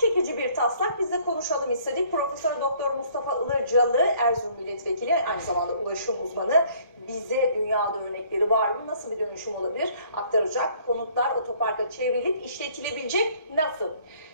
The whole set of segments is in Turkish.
Çekici bir taslak. Biz de konuşalım istedik. Profesör Doktor Mustafa Ilırcalı, Erzurum Milletvekili, aynı zamanda ulaşım uzmanı. Bize dünyada örnekleri var mı? Nasıl bir dönüşüm olabilir? Aktaracak. Konutlar otoparka çevrilip işletilebilecek nasıl?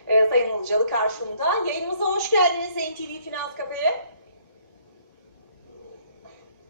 Ee, Sayın Ilırcalı karşımda. Yayınımıza hoş geldiniz NTV Finans Kafe'ye.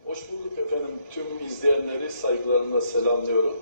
Hoş bulduk efendim. Tüm izleyenleri saygılarımla selamlıyorum.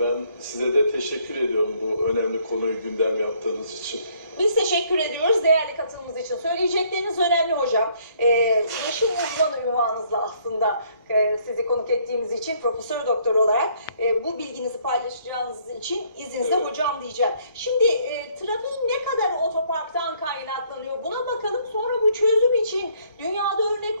Ben size de teşekkür ediyorum bu önemli konuyu gündem yaptığınız için. Biz teşekkür ediyoruz değerli katılımınız için. Söyleyecekleriniz önemli hocam. Ee, ulaşım uzmanı ünvanınızla aslında e, sizi konuk ettiğimiz için profesör doktor olarak e, bu bilginizi paylaşacağınız için izninizle Evet. hocam diyeceğim. Şimdi e, trafiğin ne kadar otoparktan kaynaklanıyor buna bakalım. Sonra bu çözüm için dünyada örnek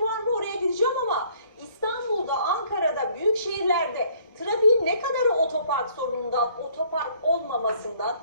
var mı oraya gideceğim ama İstanbul'da, Ankara'da, büyük şehirlerde trafiğin ne kadarı otopark sorunundan, otopark olmamasından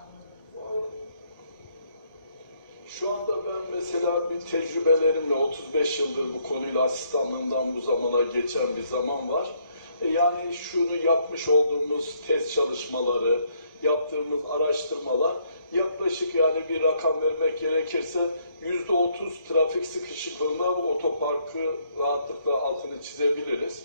Şu anda ben mesela bir tecrübelerimle 35 yıldır bu konuyla asistanlığından bu zamana geçen bir zaman var. E yani şunu yapmış olduğumuz test çalışmaları, yaptığımız araştırmalar yaklaşık yani bir rakam vermek gerekirse %30 trafik sıkışıklığında bu otoparkı rahatlıkla altını çizebiliriz.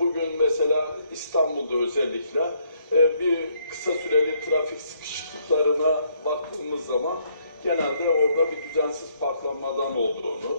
Bugün mesela İstanbul'da özellikle e, bir kısa süreli trafik sıkışıklıklarına baktığımız zaman genelde orada bir düzensiz parklanmadan olduğunu,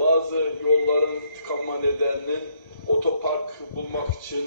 bazı yolların tıkanma nedeninin otopark bulmak için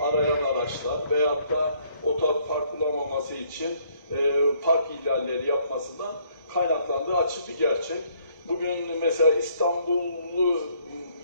arayan araçlar veyahut da otopark bulamaması için e, park ihlalleri yapmasından kaynaklandığı açık bir gerçek. Bugün mesela İstanbul'u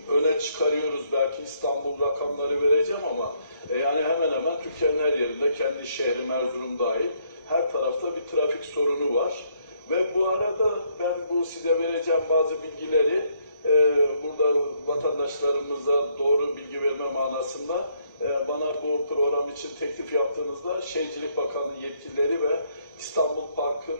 öne çıkarıyoruz belki İstanbul rakamları vereceğim ama e, yani hemen hemen Türkiye'nin her yerinde kendi şehrim Erzurum dahil her tarafta bir trafik sorunu var. Ve bu arada ben bu size vereceğim bazı bilgileri e, burada vatandaşlarımıza doğru bilgi verme manasında e, bana bu program için teklif yaptığınızda Şehircilik Bakanlığı yetkilileri ve İstanbul Park'ın,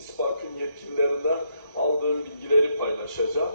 İSPARK'ın yetkililerinden aldığım bilgileri paylaşacağım.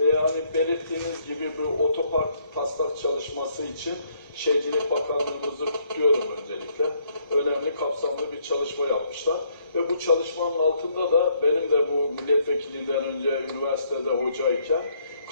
E, hani belirttiğiniz gibi bu otopark taslak çalışması için Şehircilik Bakanlığımızı kutluyorum öncelikle. Önemli kapsamlı bir çalışma yapmışlar. Ve bu çalışmanın altında da benim de bu milletvekilinden önce üniversitede hocayken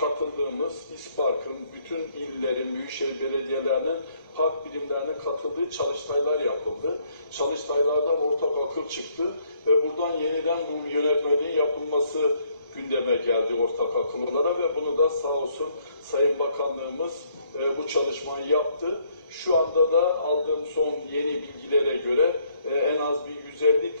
katıldığımız İSPARK'ın bütün illerin, büyükşehir belediyelerinin park bilimlerine katıldığı çalıştaylar yapıldı. Çalıştaylardan ortak akıl çıktı ve buradan yeniden bu yönetmeliğin yapılması gündeme geldi ortak akıllara ve bunu da sağ olsun Sayın Bakanlığımız e, bu çalışmayı yaptı. Şu anda da aldığım son yeni bilgilere göre e, en az bir 150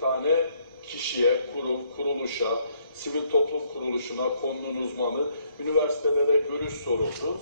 tane kişiye, kurum, kuruluşa, sivil toplum kuruluşuna, konunun uzmanı, üniversitelere görüş soruldu.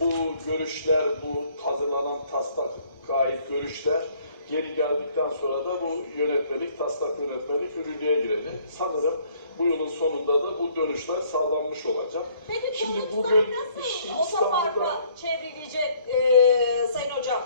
Bu görüşler, bu hazırlanan taslak ait görüşler geri geldikten sonra da bu yönetmelik, taslak yönetmelik yürürlüğe girecek. Sanırım bu yılın sonunda da bu dönüşler sağlanmış olacak. Peki Şimdi bugün nasıl otoparka çevrilecek e, Sayın Hocam?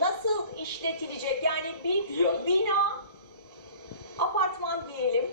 Nasıl işletilecek? Yani bir Ya- bina, apartman diyelim,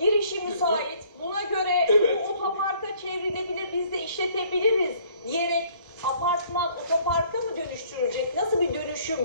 girişi müsait, buna göre Evet. bu otoparka çevrilebilir, biz de işletebiliriz diyerek apartman otoparka mı dönüştürülecek? Nasıl bir dönüşüm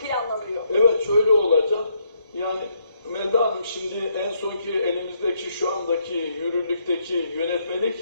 planlanıyor? Evet şöyle olacak. Yani Melda Hanım şimdi en sonki elimizdeki şu andaki yürürlükteki yönetmelik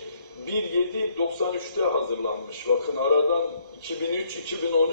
1.7.93'te hazırlanmış. Bakın aradan 2003-2013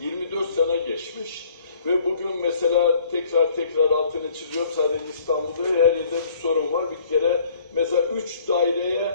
24 sene geçmiş. Ve bugün mesela tekrar tekrar altını çiziyorum sadece İstanbul'da her yerde bir sorun var. Bir kere mesela 3 daireye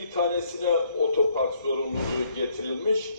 bir tanesine otopark zorunluluğu getirilmiş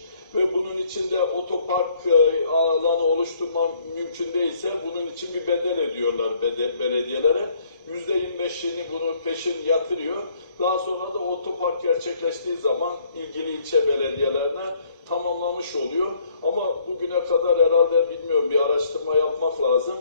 içinde otopark e, alanı oluşturma mümkün değilse bunun için bir bedel ediyorlar bede- belediyelere. Yüzde 25'ini bunu peşin yatırıyor. Daha sonra da otopark gerçekleştiği zaman ilgili ilçe belediyelerine tamamlamış oluyor. Ama bugüne kadar herhalde bilmiyorum bir araştırma yapmak lazım.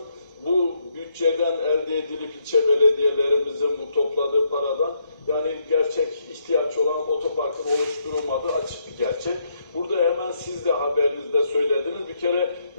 Bu bütçeden elde edilip ilçe belediyelerimizin bu topladığı paradan yani gerçek ihtiyaç olan otoparkın oluşturulmadığı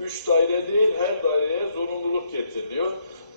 3 daire değil her daireye zorunluluk getiriliyor.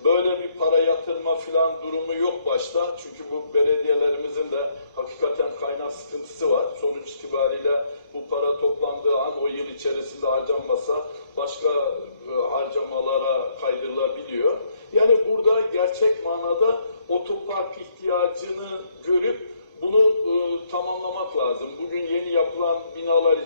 Böyle bir para yatırma filan durumu yok başta. Çünkü bu belediyelerimizin de hakikaten kaynak sıkıntısı var. Sonuç itibariyle bu para toplandığı an o yıl içerisinde harcanmasa başka e, harcamalara kaydırılabiliyor. Yani burada gerçek manada otopark ihtiyacını görüp bunu e, tamamlamak lazım. Bugün yeni yapılan binalar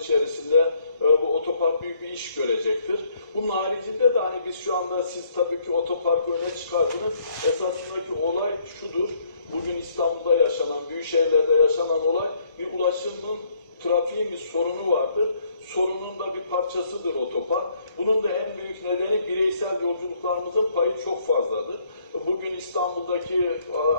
içerisinde e, bu otopark büyük bir iş görecektir. Bunun haricinde de hani biz şu anda siz tabii ki otoparkı öne çıkardınız. Esasındaki olay şudur. Bugün İstanbul'da yaşanan, büyük şehirlerde yaşanan olay bir ulaşımın trafiğin bir sorunu vardır. Sorunun da bir parçasıdır otopark. Bunun da en büyük nedeni bireysel yolculuklarımızın payı çok fazladır. Bugün İstanbul'daki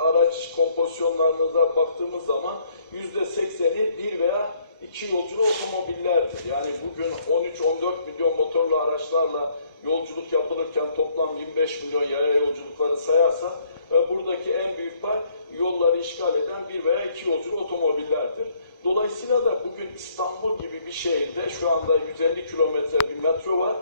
araç kompozisyonlarımıza baktığımız zaman yüzde sekseni bir veya iki yolculu otomobillerdir. Yani bugün 13-14 milyon motorlu araçlarla yolculuk yapılırken toplam 25 milyon yaya yolculukları sayarsak e, buradaki en büyük pay yolları işgal eden bir veya iki yolculu otomobillerdir. Dolayısıyla da bugün İstanbul gibi bir şehirde şu anda 150 kilometre bir metro var.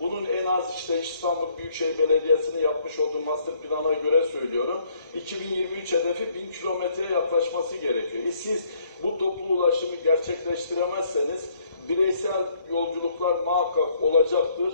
Bunun en az işte İstanbul Büyükşehir Belediyesi'nin yapmış olduğu master plana göre söylüyorum. 2023 hedefi 1000 kilometreye yaklaşması gerekiyor. E siz bu toplu ulaşımı gerçekleştiremezseniz bireysel yolculuklar muhakkak olacaktır.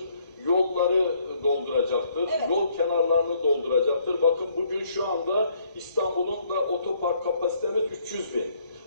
Yolları dolduracaktır. Evet. Yol kenarlarını dolduracaktır. Bakın bugün şu anda İstanbul'un da otopark kapasitemiz 300 bin.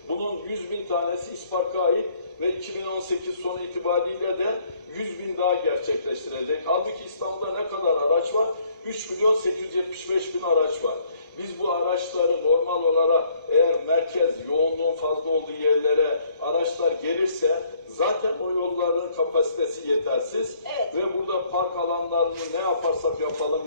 Bunun 100 bin tanesi İspark'a ait ve 2018 sonu itibariyle de 100 bin daha gerçekleştirecek. Halbuki İstanbul'da ne kadar araç var? 3 milyon 875 bin araç var. Biz bu araçları normal olarak eğer merkez yoğunluğun fazla olduğu yerlere araçlar gelirse zaten o yolların kapasitesi yetersiz. Evet. Ve burada park alanlarını ne yaparsak yapalım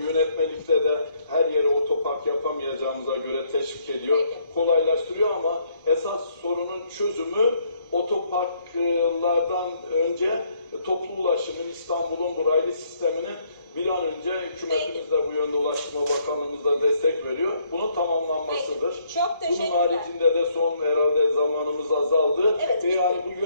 yönetmelikte de her yere otopark yapamayacağımıza göre teşvik ediyor, Peki. kolaylaştırıyor ama esas sorunun çözümü otoparklardan önce toplu ulaşımın İstanbul'un bu raylı sisteminin bir an önce hükümetimiz bu yönde Ulaştırma Bakanlığımız destek veriyor. Bunun tamamlanmasıdır. Peki, çok teşekkürler. Bunun haricinde de son herhalde zamanımız azaldı. Evet, Ve yani bu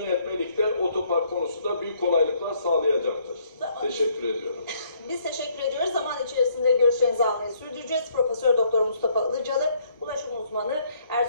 yönetmelikler otopark konusunda büyük kolaylıklar sağlayacaktır. Tamam. Teşekkür ediyorum. Biz teşekkür ediyoruz. Zaman içerisinde görüşlerinizi almayı sürdüreceğiz. Profesör Doktor Mustafa Ilıcalı, ulaşım uzmanı Erzurum